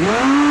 Yeah.